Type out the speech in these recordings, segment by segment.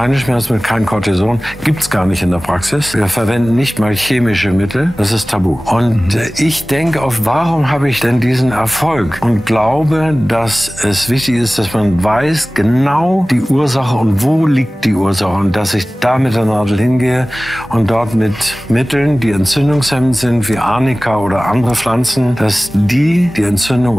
keine Schmerzmittel, kein Cortison. Gibt's gar nicht in der Praxis. Wir verwenden nicht mal chemische Mittel. Das ist tabu. Und mhm. Äh, ich denke oft, warum habe ich denn diesen Erfolg? Und glaube, dass es wichtig ist, dass man weiß genau die Ursache und wo liegt die Ursache. Und dass ich da mit der Nadel hingehe und dort mit Mitteln, die entzündungshemmend sind, wie Arnika oder andere Pflanzen, dass die die Entzündung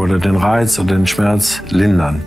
oder den Reiz oder den Schmerz lindern.